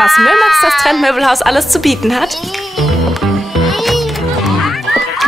was Mömax das Trendmöbelhaus alles zu bieten hat?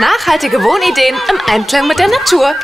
Nachhaltige Wohnideen im Einklang mit der Natur.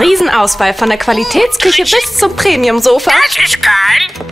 Riesenauswahl von der Qualitätsküche bis zum Premium-Sofa. Das ist geil.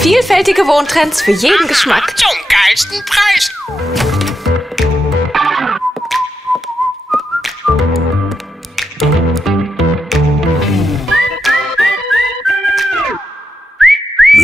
Vielfältige Wohntrends für jeden Geschmack. Zum geilsten Preis.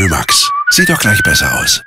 Mömax. Sieht doch gleich besser aus.